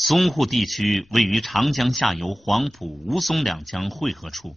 淞沪地区位于长江下游黄埔、吴淞两江汇合处，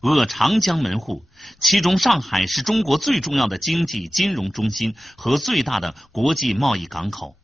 扼长江门户。其中，上海是中国最重要的经济金融中心和最大的国际贸易港口，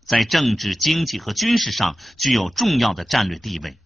在政治、经济和军事上具有重要的战略地位。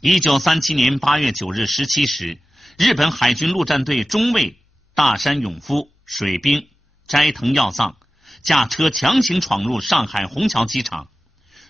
一九三七年八月九日十七时，日本海军陆战队中尉大山勇夫水兵斋藤耀藏驾车强行闯入上海虹桥机场，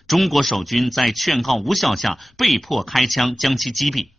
中国守军在劝告无效下被迫开枪将其击毙。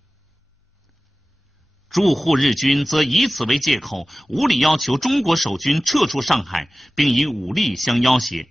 驻沪日军则以此为借口，无理要求中国守军撤出上海，并以武力相要挟。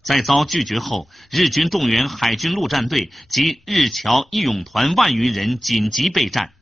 在遭拒绝后，日军动员海军陆战队及日侨义勇团万余人紧急备战。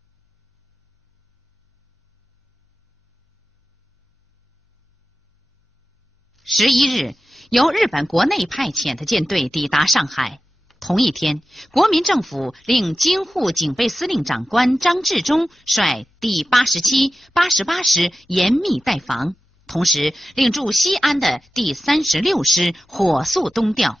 十一日，由日本国内派遣的舰队抵达上海。同一天，国民政府令京沪警备司令长官张治中率第八十七、八十八师严密待防。同时，令驻西安的第三十六师火速东调。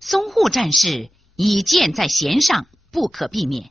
淞沪战事已箭在弦上，不可避免。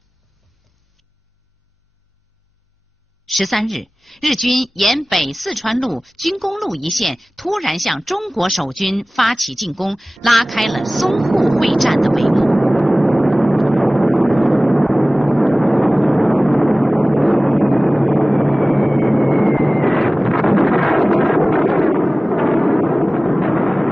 十三日，日军沿北四川路军工路一线突然向中国守军发起进攻，拉开了淞沪会战的帷幕。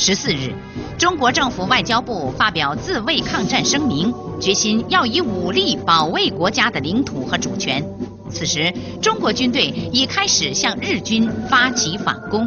十四日，中国政府外交部发表自卫抗战声明，决心要以武力保卫国家的领土和主权。此时，中国军队已开始向日军发起反攻。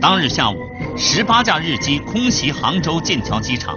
当日下午，十八架日机空袭杭州剑桥机场。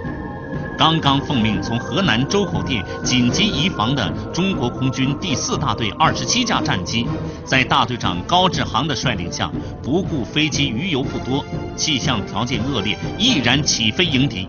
刚刚奉命从河南周口店紧急移防的中国空军第四大队二十七架战机，在大队长高志航的率领下，不顾飞机余油不多、气象条件恶劣，毅然起飞迎敌。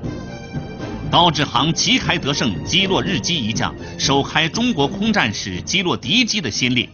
高志航旗开得胜，击落日机一架，首开中国空战史击落敌机的先烈。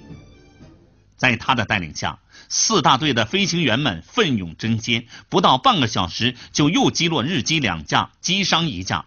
在他的带领下，四大队的飞行员们奋勇争先，不到半个小时就又击落日机两架，击伤一架。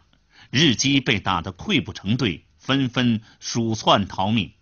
日机被打得溃不成队，纷纷鼠窜逃命。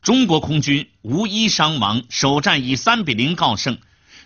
中国空军无一伤亡，首战以三比零告胜。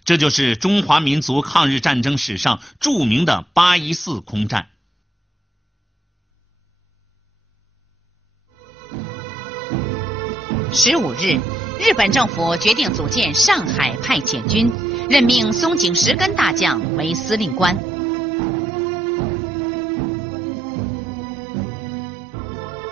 这就是中华民族抗日战争史上著名的八一四空战。十五日，日本政府决定组建上海派遣军，任命松井石根大将为司令官。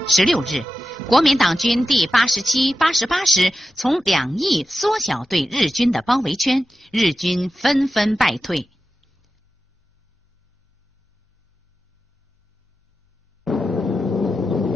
十六日，国民党军第八十七、八十八师从两翼缩小对日军的包围圈，日军纷纷败退。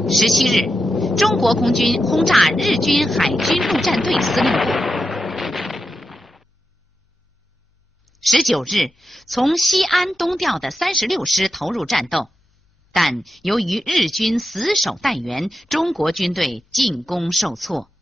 十七日，中国空军轰炸日军海军陆战队司令部。十九日，从西安东调的三十六师投入战斗。但由于日军死守待援，中国军队进攻受挫。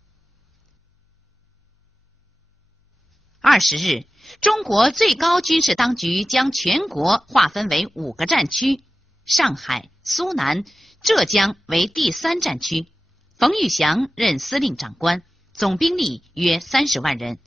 二十日，中国最高军事当局将全国划分为五个战区，上海、苏南、浙江为第三战区，冯玉祥任司令长官，总兵力约三十万人，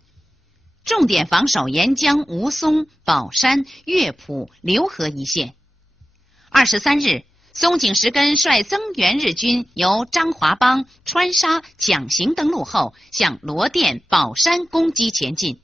重点防守沿江吴淞、宝山、乐浦、浏河一线。二十三日。松井石根率增援日军由张华帮、川沙强行登陆后，向罗店、宝山攻击前进。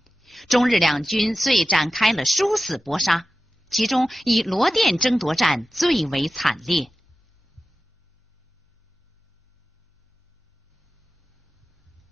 中日两军遂展开了殊死搏杀，其中以罗店争夺战最为惨烈。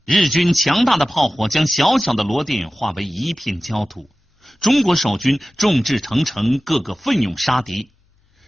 日军强大的炮火将小小的罗店化为一片焦土，中国守军众志成城，个个奋勇杀敌。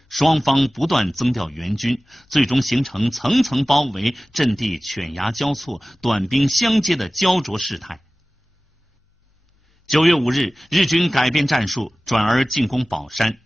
双方不断增调援军，最终形成层层包围、阵地犬牙交错、短兵相接的焦灼事态。九月五日，日军改变战术，转而进攻宝山。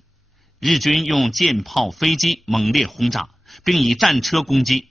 日军用舰炮、飞机猛烈轰炸，并以战车攻击。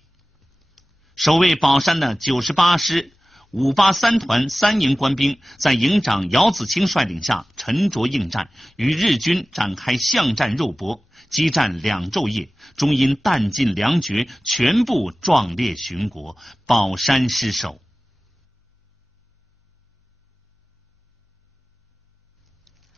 守卫宝山的九十八师五八三团三营官兵，在营长姚子清率领下沉着应战，与日军展开巷战肉搏。激战两昼夜，终因弹尽粮绝，全部壮烈殉国，宝山失守。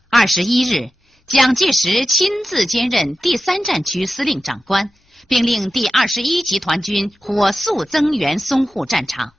二十一日，蒋介石亲自兼任第三战区司令长官，并令第二十一集团军火速增援淞沪战场。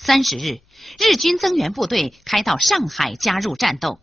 三十日，日军增援部队开到上海加入战斗。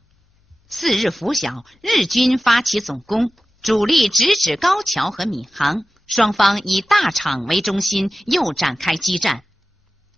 次日拂晓，日军发起总攻。主力直指高桥和闵行，双方以大厂为中心，又展开激战。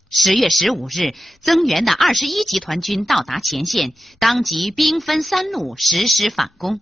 十月十五日，增援的二十一集团军到达前线，当即兵分三路实施反攻。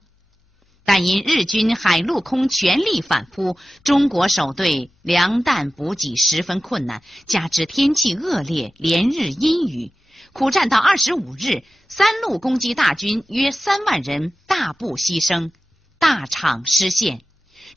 但因日军海陆空全力反扑，中国守队粮弹补给十分困难，加之天气恶劣，连日阴雨，苦战到二十五日，三路攻击大军约三万人大部牺牲。大厂失陷，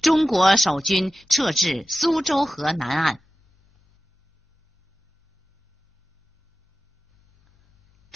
中国守军撤至苏州河南岸。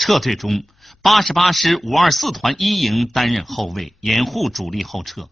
撤退中，八十八师五二四团一营担任后卫，掩护主力后撤。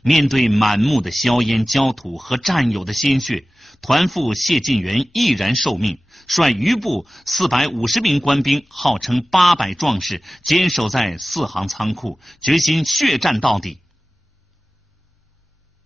面对满目的硝烟、焦土和战友的鲜血，团副谢晋元毅然受命，率余部四百五十名官兵，号称八百壮士，坚守在四行仓库，决心血战到底。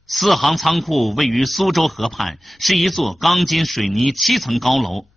四行仓库位于苏州河畔，是一座钢筋水泥七层高楼，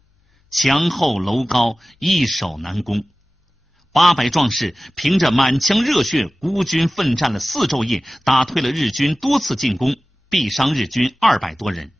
墙厚楼高，易守难攻。八百壮士凭着满腔热血，孤军奋战了四昼夜，打退了日军多次进攻，毙伤日军二百多人。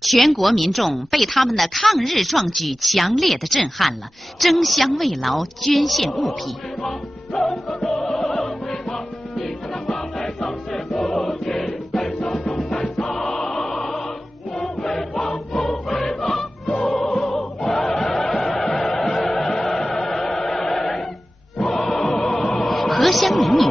全国民众被他们的抗日壮举强烈的震撼了，争相慰劳，捐献物品。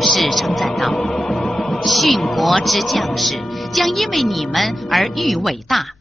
士称赞道：“殉国之将士将因为你们而愈伟大。”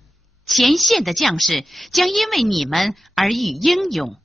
前线的将士将因为你们而愈英勇，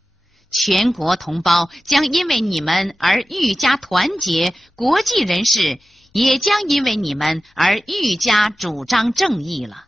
全国同胞将因为你们而愈加团结，国际人士也将因为你们而愈加主张正义了。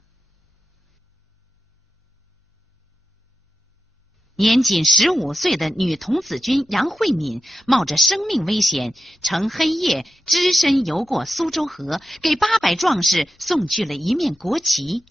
年仅十五岁的女童子军杨慧敏冒着生命危险，乘黑夜只身游过苏州河，给八百壮士送去了一面国旗。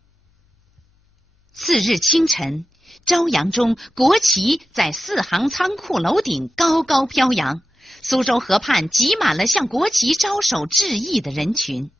次日清晨，朝阳中，国旗在四行仓库楼顶高高飘扬。苏州河畔挤满了向国旗招手致意的人群。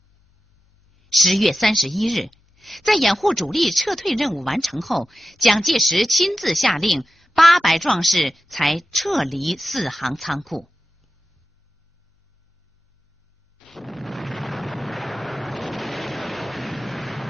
十月三十一日，在掩护主力撤退任务完成后，蒋介石亲自下令，八百壮士才撤离四行仓库。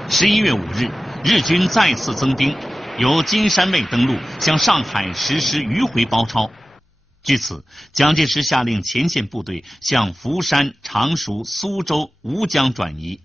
十一月五日。日军再次增兵，由金山卫登陆，向上海实施迂回包抄。据此，蒋介石下令前线部队向福山、常熟、苏州、吴江转移。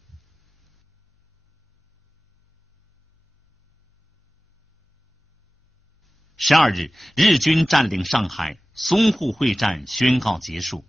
十二日，日军占领上海，淞沪会战宣告结束。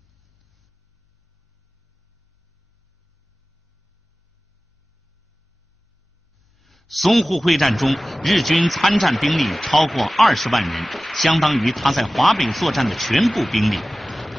淞沪会战中，日军参战兵力超过二十万人，相当于他在华北作战的全部兵力。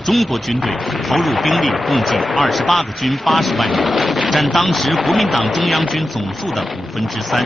中国军队投入兵力共计二十八个军，八十万人，占当时国民党中央军总数的五分之三。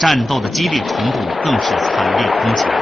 战斗的激烈程度更是惨烈空前。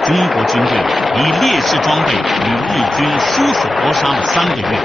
中国军队以劣势装备与日军殊死搏杀了三个月，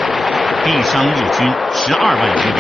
毙伤日军十二万余人，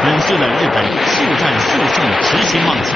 粉碎了日本速战速胜的执心妄想。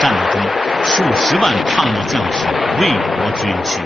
战斗中，数十万抗日将士为国捐躯。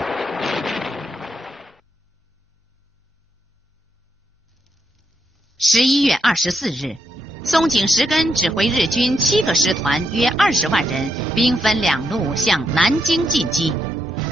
十一月二十四日，松井石根指挥日军七个师团，约二十万人，兵分两路向南京进击。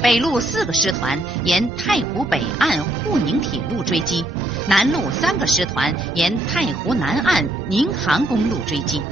北路四个师团沿太湖北岸沪宁铁路追击，南路三个师团沿太湖南岸宁杭公路追击。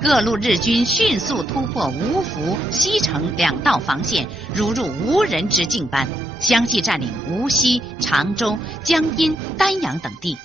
各路日军迅速突破芜湖、西城两道防线，如入无人之境般，相继占领无锡、常州、江阴、丹阳等地。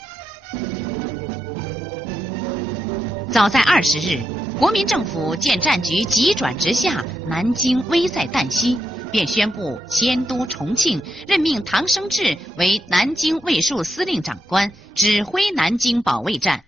早在二十日，国民政府见战局急转直下，南京危在旦夕，便宣布迁都重庆，任命唐生智为南京卫戍司令长官，指挥南京保卫战。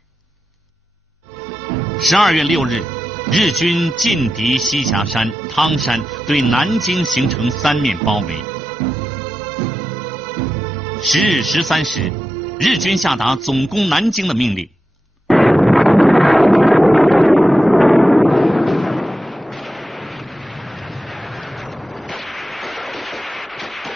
十二月六日，日军进敌栖霞山、汤山，对南京形成三面包围。十日十三时，日军下达总攻南京的命令。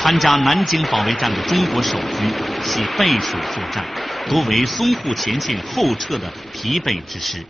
参加南京保卫战的中国守军系背水作战，多为淞沪前线后撤的疲惫之师，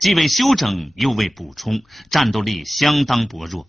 既未休整又未补充，战斗力相当薄弱。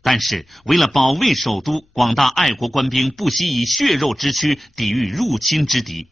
但是为了保卫首都，广大爱国官兵不惜以血肉之躯抵御入侵之敌。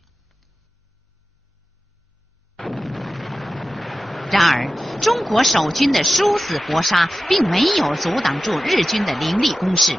然而，中国守军的殊死搏杀并没有阻挡住日军的凌厉攻势。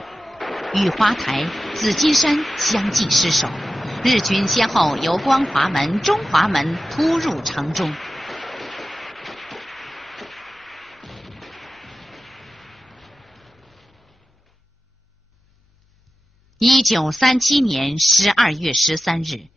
雨花台、紫金山相继失守，日军先后由光华门、中华门突入城中。一九三七年十二月十三日，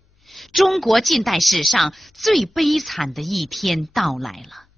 中国近代史上最悲惨的一天到来了。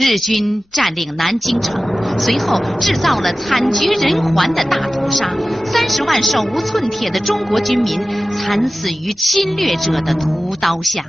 日军占领南京城，随后制造了惨绝人寰的大屠杀，三十万手无寸铁的中国军民惨死于侵略者的屠刀下。